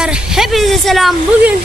Arkadaşlar hepinize selam. Bugün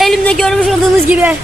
elimde görmüş olduğunuz gibi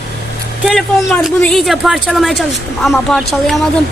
telefon var. Bunu iyice parçalamaya çalıştım ama parçalayamadım.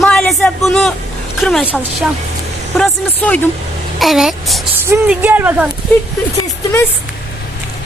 Maalesef bunu kırmaya çalışacağım. Burasını soydum. Evet. Şimdi gel bakalım. İlk testimiz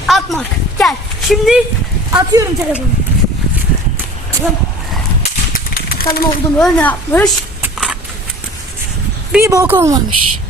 atmak. Gel. Şimdi atıyorum telefonu. Bakalım. Bakalım oldu mu? Ne yapmış? Bir bok olmamış.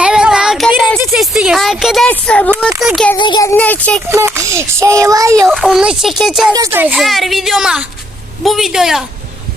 Evet Tamam, arkadaşlar. birinci testi geçtim. Arkadaşlar burada gezegenler çekme şeyi var ya onu çekeceğiz. Arkadaşlar kesin. eğer videoma bu videoya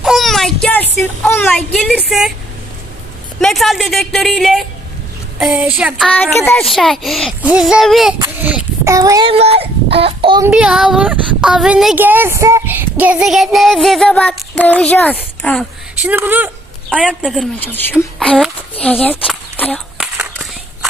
10 like gelsin 10 like gelirse metal dedektörüyle e, şey yapacağım. Arkadaşlar size bir haberim var. Ee, 11 av- abone gelirse gezegenlere size baktıracağız. Tamam. Şimdi bunu ayakla kırmaya çalışıyorum. Evet. Evet.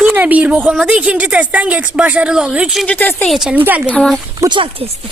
Yine bir bok olmadı. İkinci testten geç başarılı oldu. Üçüncü teste geçelim. Gel benimle. Tamam. Bıçak testi.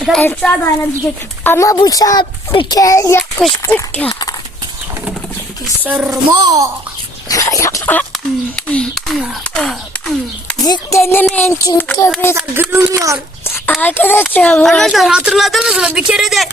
Bakalım Evet. bıçağa dayanabilecek mi? Ama bıçağı bir kere yapmıştık ya. Sırma. Siz denemeyin çünkü biz Kırılmıyor. arkadaşlar Arkadaşlar hatırladınız mı? Bir kere de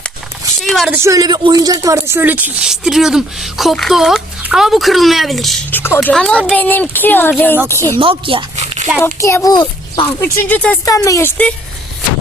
şey vardı şöyle bir oyuncak vardı şöyle çekiştiriyordum. Koptu o. Ama bu kırılmayabilir. Çünkü ama benimki o Nokia, benimki. Nokia, Nokia. Gel. Nokia bu. Tamam. Üçüncü testten de geçti.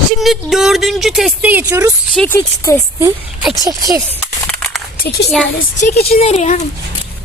Şimdi dördüncü teste geçiyoruz. Çekiç testi. Ha, Çekiş. Çekiç Ya. neresi? Çekici nereye?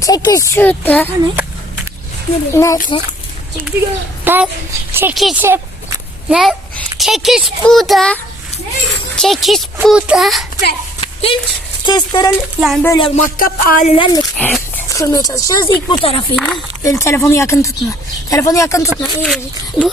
Çekiş şurada. Hani? Nereye? Nerede? Çekici gör. Ben çekişim. Ne? Çekiş burada. Çekiş burada. Ve ilk testlere yani böyle makkap alelerle kırmaya çalışacağız. İlk bu tarafıyla. Böyle telefonu yakın tutma. Telefonu yakın tutma. İyi. Bu.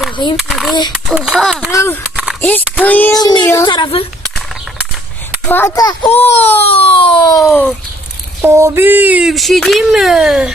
Bakayım. Hadi. Oha. Hiç Şimdi bu duyulmuyor. tarafı. Arada Oo! Abi bir şey diyeyim mi?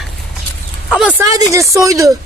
Ama sadece soydu.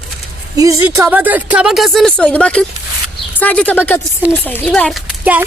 Yüzü tabaka, tabakasını soydu. Bakın. Sadece tabakasını soydu. Ver. Gel.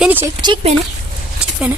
Beni çek. Çek beni. Çek beni.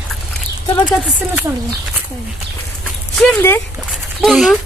Tabakasını soydu. Böyle. Şimdi bunu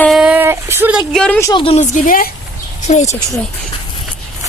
eee şurada görmüş olduğunuz gibi şurayı çek şurayı.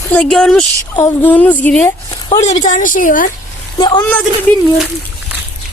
Burada görmüş olduğunuz gibi orada bir tane şey var. Ne onun adını bilmiyorum.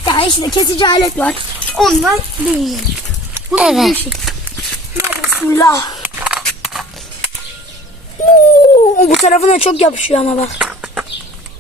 Ya işte kesici alet var. Ondan bilmiyorum. Bu da Evet. bir şey. Hadi Bismillah. Oo, bu tarafına çok yapışıyor ama bak.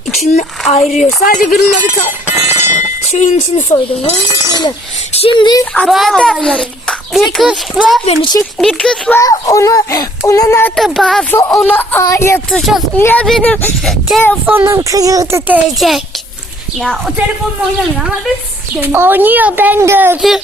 İçini ayırıyor. Sadece kırılmadı ta- şeyin içini soydum. Böyle. Şimdi atma olayları. bir kısmı Çek beni çek. bir kısmı onu onun adı bazı onu ayatacağız. Niye benim telefonum kırıldı diyecek. Ya o telefonla oynamıyor ama biz. Oynuyor ben gördüm.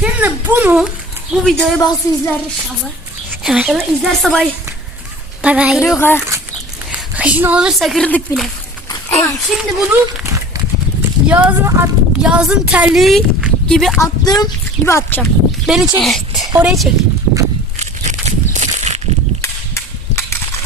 Şimdi bunu bu videoyu bazı izler inşallah. Evet. Ya da izlerse bay Bay bay. kırıyor ha. Kışın olursa kırdık bile. Tamam, şimdi bunu Yağız'ın at, Yağız'ın terliği gibi attığım gibi atacağım. Beni çek. Oraya çek.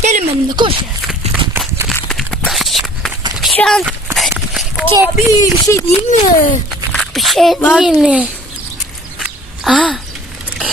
Gelin benimle koş. Şu an Abi bir şey değil mi? bir şey Bak. değil mi? Aa,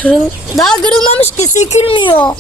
Kırıl. Daha kırılmamış ki sökülmüyor.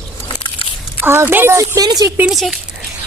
Beni arkadaş, çek, beni çek, beni çek.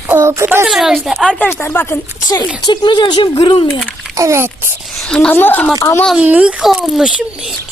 Bakın arkadaşlar. arkadaşlar, arkadaşlar bakın. Çek, çekmeye çalışıyorum kırılmıyor. Evet. Ama ama mülk olmuşum büyük.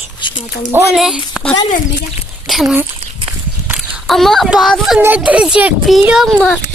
O ne? Bak, Gel benimle gel. tamam. Ama bazı ne diyecek biliyor musun?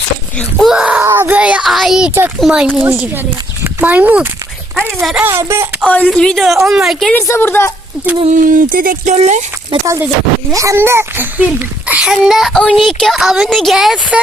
Vaa böyle ayıcak maymun gibi. Maymun. Arkadaşlar eğer bir video online gelirse burada ım, dedektörle, metal dedektörle Hem de bir gün. hem de 12 abone gelirse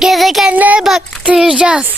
gezegenlere baktıracağız.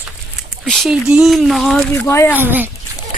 Bir şey diyeyim mi abi bayağı Evet.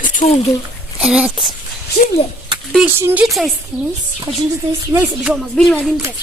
Kötü oldu. Evet. Şimdi beşinci testimiz, kaçıncı test? Neyse bir şey olmaz bilmediğim test.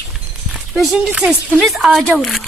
Beşinci testimiz ağaca vurma.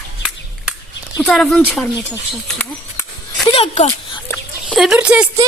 Bu tarafını çıkarmaya çalışacağız. sefer. Bir dakika. Öbür testte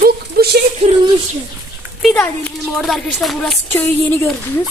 bu, bu şey kırılmıştı. Bir daha deneyelim orada arkadaşlar burası köyü yeni gördünüz.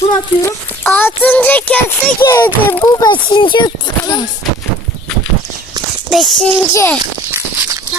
Bunu atıyorum. Altıncı kese geldi. Bu beşinci kez. Beşinci.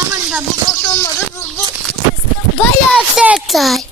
Arkadaşlar bu boş olmadı. Bu, bu, bu Bayağı sert ay.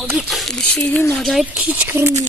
Abi bir şey mi? Acayip hiç kırılmıyor.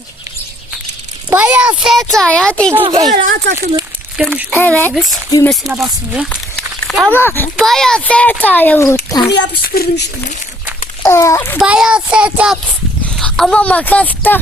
Bayağı sert var. Hadi gidelim. hala takılı. Görmüş Evet. gibi Düğmesine basmıyor. Ama bayağı sert Bunu burada. yapıştırdım şöyle. Ee, bayağı sert yap. Ama makasta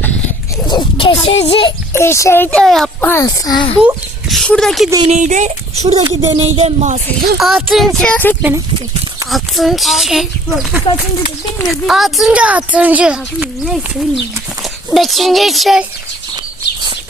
kesici e, şeyde yapmaz. ha. Bu şuradaki deneyde şuradaki deneyde mahsulü. Altıncı, Çek beni. Altıncı şey. Bak bu kaçıncı bilmiyorum. Altıncı, altıncı. Neyse bilmiyorum. Beşinci şey.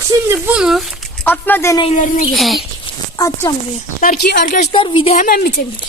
Şimdi bunu atma deneylerine geçelim. Evet. Atacağım buraya. Belki arkadaşlar video hemen bitebilir.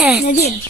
Evet. Ne diyelim?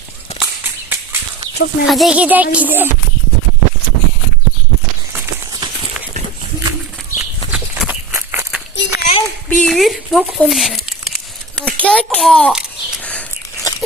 Çok merak Hadi gidelim. gidelim. Yine bir bok. Bakın. Aa,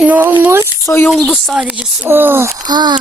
Ne olmuş? soyuldu sadece. Soy. Oha.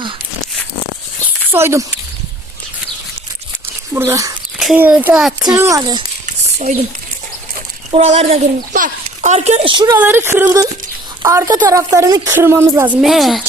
Soydum. Burada. Kıyıldı atın. Kırılmadı. Soydum. Buralar da kırıldı. Bak arka şuraları kırıldı. Arka taraflarını kırmamız lazım. Ben Evet. beni.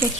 Çek.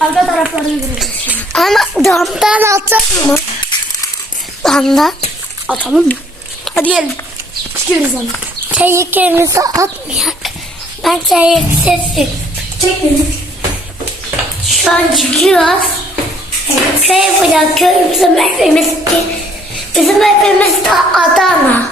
Arka taraflarını kıracağız şimdi. Ama damdan atalım mı? Damdan. Atalım mı? Hadi gelin. Çıkıyoruz ama. Çayıklarımızı atmayak. Ben çayıksızım. Çek beni. Şu an çıkıyoruz. Köye bırakıyorum. Bizim evimiz, bizim evimiz de Adana.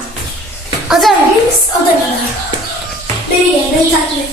Adana. Biz Adana'da. Beni gel, beni takip et.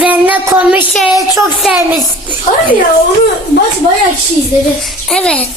Benimle konuşmayı çok sevmiştim. Harbi ya onu baş bayağı kişi izledi. Evet.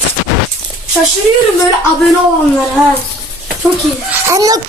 Şaşırıyorum böyle abone olanlara ha. Çok iyi. Anne,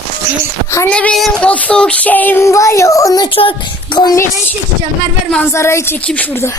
hani benim o soğuk şeyim var ya onu çok Ben komik. çekeceğim. Ver ver manzarayı çekeyim şurada.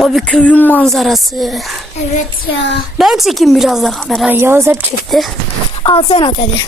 O bir köyün manzarası. Evet ya. Ben çekeyim biraz da kamerayı. Yağız hep çekti. Al sen at hadi.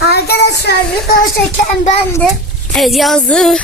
Arkadaşlar video çeken bendim. Evet Yağız'ı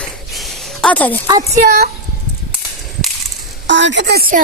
at hadi. Atıyor. Arkadaşlar.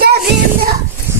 Ya benim de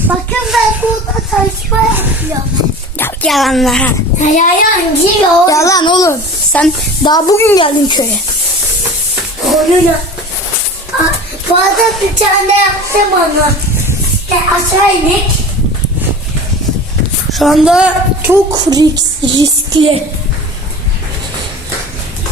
bakın ben burada çalışma yapıyorum. Ya, yalanlar ha. Ya yalan oğlum. Sen daha bugün geldin köye. Bu arada bir tane yaptım onu. Ya aşağı inek. Şu anda çok risk, riskli.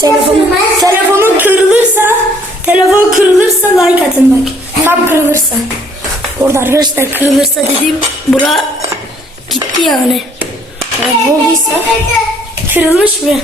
Telefonun, telefonun kırılırsa telefon kırılırsa like atın bak. Tam kırılırsa. Orada arkadaşlar kırılırsa dediğim bura gitti yani. Yani ne olduysa kırılmış mı?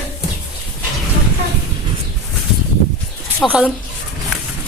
Bakalım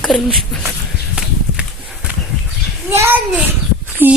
kırılmış mı? Yani.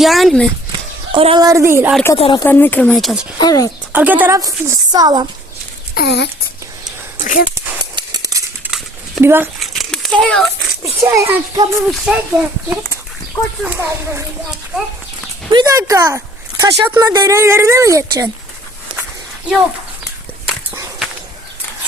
Yani mi? Oraları değil arka taraflarını kırmaya çalış. Evet. Arka taraf sağlam. Evet. Bakın Bir bak. bir şey yok. Bir şey ayakkabı bir şey geldi. Koçum ben böyle geldi. Bir dakika. Taş atma deneylerine mi geçeceksin? Yok.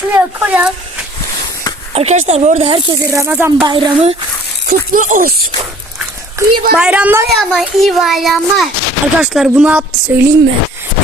Şuraya koyalım. Arkadaşlar bu arada herkese Ramazan bayramı kutlu olsun. İyi Bayramlar ama iyi bayramlar. Arkadaşlar bunu yaptı söyleyeyim mi?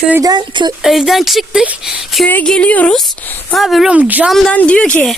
Köyden kö- evden çıktık. Köye geliyoruz. Ne yapıyorum? Camdan diyor ki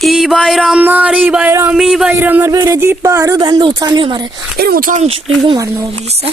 iyi bayramlar, iyi bayram, iyi bayramlar böyle deyip bağırıyor. Ben de utanıyorum ara. Benim utanç duygum var ne olduysa.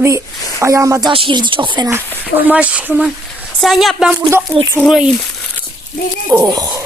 Abi ayağıma taş girdi çok fena. Oğlum aşkım. Sen yap ben burada oturayım. Oh.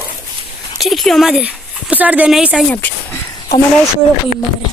Çekiyorum hadi. Bu sefer deneyi sen yapacaksın. Kamerayı şöyle koyayım bari.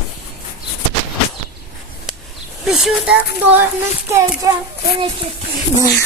Bir şuradan doğrunuş geleceğim. Beni çekin.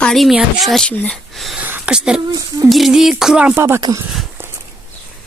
Arayayım ya düşer şimdi. Arkadaşlar girdiği krampa bakın.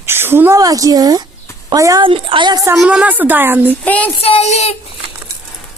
Şuna bak ya. Ayağın, ayak sen buna nasıl dayandın? Ben senin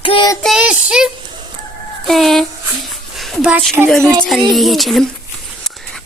köydeşim. Ee, başka Şimdi öbür telleye geçelim.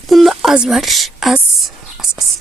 Bunda az var. Az. Az az.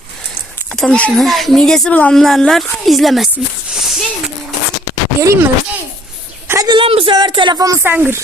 Atalım şunu. Midesi bulanlarlar izlemesin. Geleyim mi lan? Hadi lan bu sefer telefonu sen kır.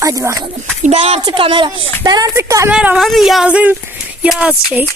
Hadi bakalım. Ben artık kamera. Ben artık kameraman Yağız'ın Yağız şey.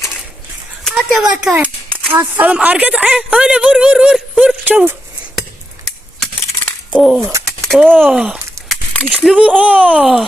Hadi bakalım. Aslan. Oğlum arkada he, öyle vur vur vur vur çabuk. Oo. Oo. Güçlü bu. Oo.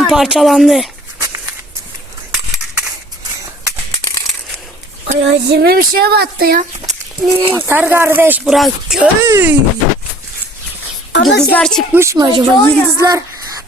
Telefon parçalandı. Ay acıma bir şey battı ya. Ne? Atar kardeş bırak köy. Yıldızlar gece- çıkmış mı gece acaba? Yıldızlar.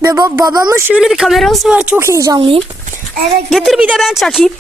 Ve bab- babamın şöyle bir kamerası var. Çok heyecanlıyım. Evet. Getir bir de ben çakayım.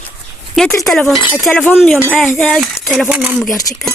Getir telefon. Ay, telefon diyorum. He, he, telefon lan bu gerçekten.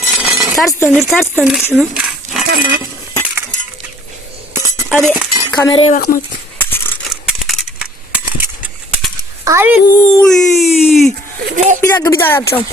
Ters döndür, ters döndür şunu. Tamam. Hadi kameraya bakmak. Abi Uy. Bir dakika bir daha yapacağım.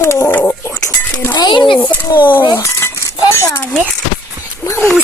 Oo, çok fena. İyi misin? oo. Abi.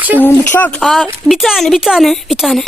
Şu Tamam, bıçak. Aa, bir tane, bir tane, bir tane.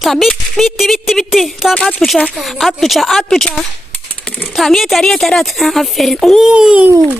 Tamam, bit, bitti, bitti, bitti. Tamam, at bıçağı. At bıçağı, at bıçağı. Tamam, yeter, yeter, at. Ha, aferin. Oo.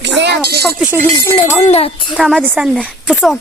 güzel yaptın. Çok bir şey değil. Şimdi bunu da at. Tamam, hadi sen de. Bu son.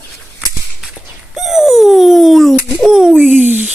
Oo, oy.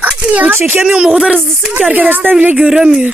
Hadi ya. Bunu çekemiyorum o kadar hızlısın ki arkadaşlar bile göremiyor.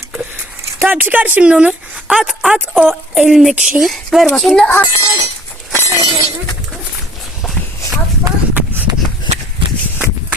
Tamam çıkar şimdi onu. At at o elindeki şeyi. Ver bakayım. Şimdi at.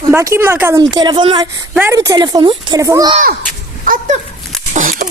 Bakayım bakalım telefonlar. Ver bir telefonu. Telefonu. Aa, Attım.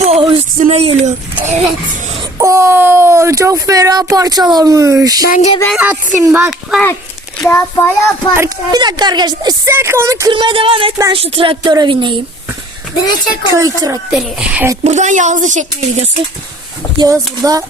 Bu üstüne geliyor. Evet. Oo çok fena parçalamış. Bence ben atayım bak bak. Daha parça. Bir dakika arkadaşlar. Sen onu kırmaya devam et. Ben şu traktöre bineyim. De çek Köy olsun. traktörü. Evet buradan Yağız'ı çekme videosu. Yağız burada.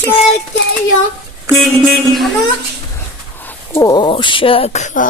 Çek geliyor. Oo şaka.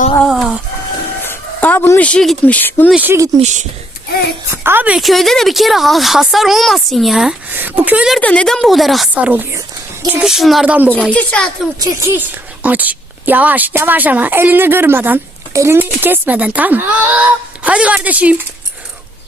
Aa bunun ışığı gitmiş. Bunun ışığı gitmiş. evet. Abi köyde de bir kere ha- hasar olmasın ya. Bu köylerde neden bu kadar hasar oluyor? Çünkü şunlardan dolayı. Çekiş atım çekiş. Aç. Yavaş yavaş ama elini kırmadan. Elini kesmeden tamam mı? Aa, Hadi kardeşim.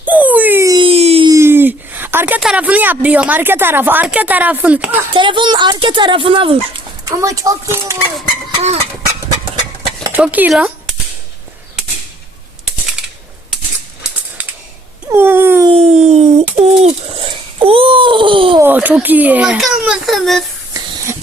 Uy. Arka tarafını yap diyorum. Arka tarafı. Arka tarafın. Telefonun arka tarafına vur. ama çok iyi. Ha. Çok iyi lan. Oo, oo, oo, çok iyi. Bakar mısınız?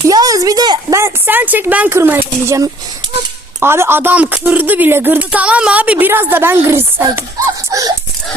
Yalnız bir de ben sen çek ben kırmaya deneyeceğim. Abi adam kırdı bile kırdı tamam abi biraz da ben kırsaydım.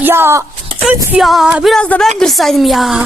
Ya öf ya biraz da ben kırsaydım ya.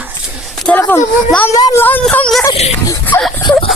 Telefon lan ver lan lan ver.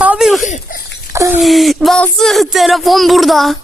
abi Balsı telefon burada.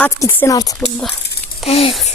At gitsin artık bunda. Evet.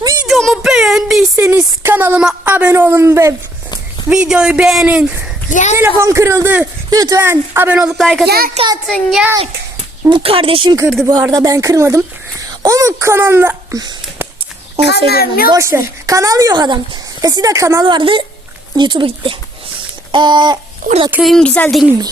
Videomu beğendiyseniz kanalıma abone olun ve videoyu beğenin. Yak. Telefon kırıldı. Lütfen abone olup like atın. Yak atın yak. Bu kardeşim kırdı bu arada ben kırmadım. Onun kanalına... Onu Kanal söyleyemem. yok Boş ver. Kanalı yok adam. Eskiden kanalı vardı. YouTube'a gitti. Ee, orada köyüm güzel değil mi?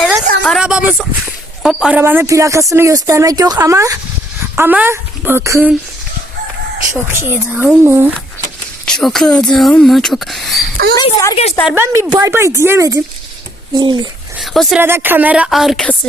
Evet ama Arabamız... Hop arabanın plakasını göstermek yok ama... Ama bakın. Çok iyi değil mi? Çok iyi değil mi? Çok... Neyse arkadaşlar ben bir bay bay diyemedim. Bilmiyorum. O sırada kamera arkası.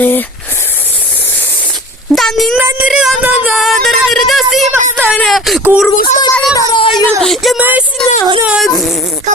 Dandin dandiri dandanda dandiri dasi bastana. Kurbastanı darayın. Yemesin lanet.